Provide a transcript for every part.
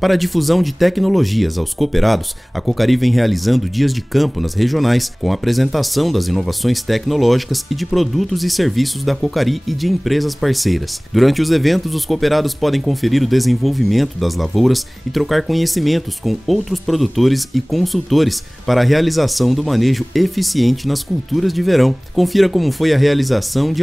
Para a difusão de tecnologias aos cooperados, a Cocari vem realizando dias de campo nas regionais, com a apresentação das inovações tecnológicas e de produtos e serviços da Cocari e de empresas parceiras. Durante os eventos, os cooperados podem conferir o desenvolvimento das lavouras e trocar conhecimentos com outros produtores e consultores para a realização do manejo eficiente nas culturas de verão. Confira como foi a realização de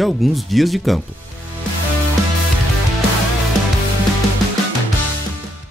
alguns dias de campo.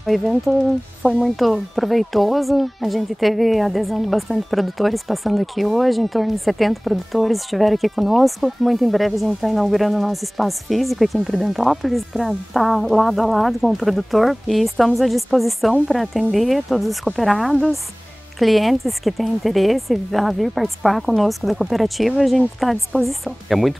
O evento foi muito proveitoso, a gente teve adesão de bastante produtores passando aqui hoje, em torno de 70 produtores estiveram aqui conosco. Muito em breve a gente está inaugurando o nosso espaço físico aqui em Prudentópolis para estar tá lado a lado com o produtor e estamos à disposição para atender todos os cooperados clientes que têm interesse a vir participar conosco da cooperativa, a gente está à disposição. É muito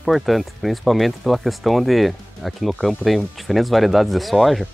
importante, principalmente pela questão de aqui no campo tem diferentes variedades de soja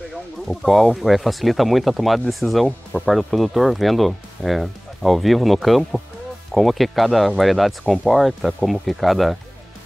o qual é, facilita muito a tomada de decisão por parte do produtor, vendo é, ao vivo no campo como que cada variedade se comporta, como que cada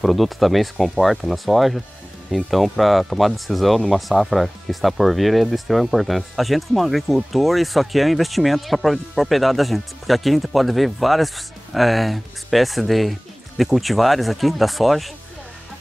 produto também se comporta na soja. Então, para tomar decisão de uma safra que está por vir é de extrema importância. A gente, como agricultor, isso aqui é um investimento para a propriedade da gente, porque aqui a gente pode ver várias é, espécies de, de cultivares aqui da soja.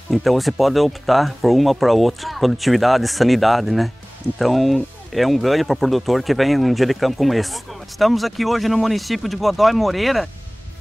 Então, você pode optar por uma ou para outra, produtividade, sanidade, né? Então é um ganho para o produtor que vem num dia de campo como esse. Estamos aqui hoje no município de Godói Moreira,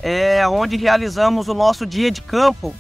é, onde realizamos o nosso dia de campo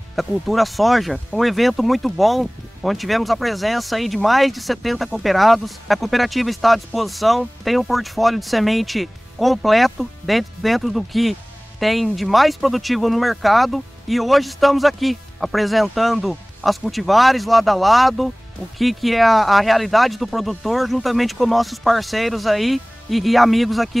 da cultura soja. Um evento muito bom, onde tivemos a presença aí de mais de 70 cooperados. A cooperativa está à disposição, tem um portfólio de semente completo dentro, dentro do que tem de mais produtivo no mercado. E hoje estamos aqui apresentando as cultivares lado a lado, o que, que é a, a realidade do produtor, juntamente com nossos parceiros aí e, e amigos aqui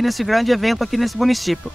nesse grande evento aqui nesse município.